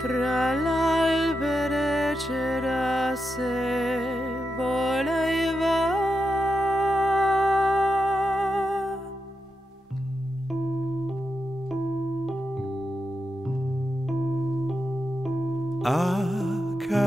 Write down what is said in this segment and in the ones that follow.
tra l'albere c'era se voleva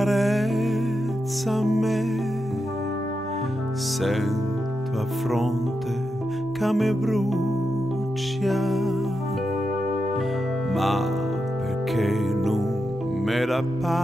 accarezza me sento a fronte che mi brucia ma era pace.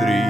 three.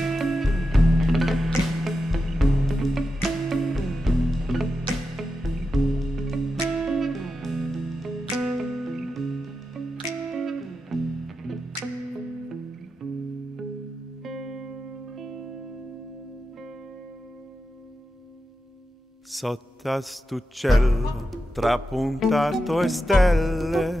sotto Sott'ast'uccello trapuntato e stelle.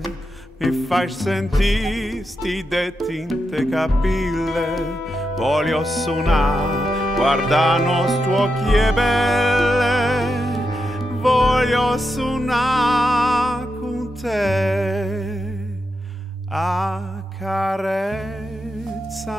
Mi fai sentire sti detti capille voglio suonare guarda nostri occhi e belle. Voglio suonare con te a accarezza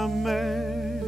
me.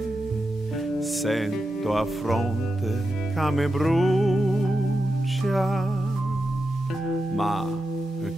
Sento a fronte che mi brucia. ma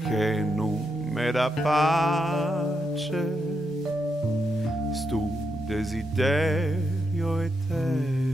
che non me dà pace, stu desiderio eterno.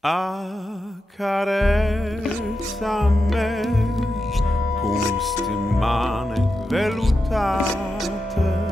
A careța mea cu stimane velutată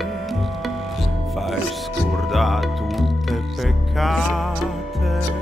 Faci scurda tutte pecate.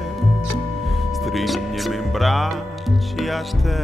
Strignemi in bracci a te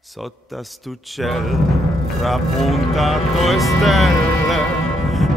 Sotto astucel trapuntato e stelle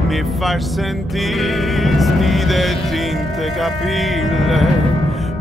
Mi fai sentire stide tinte capille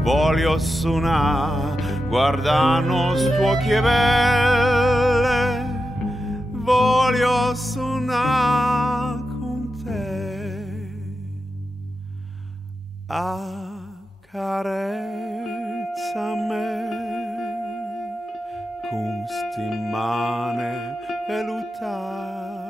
voglio suonare guardano sto chievelle voglio suonare con te. Accarezza me con sti mani velutate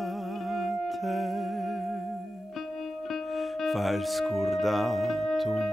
faci scurdatul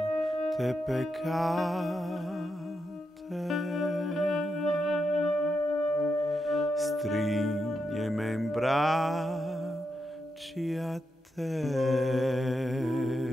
de pecate. Stringe-me in braccia te.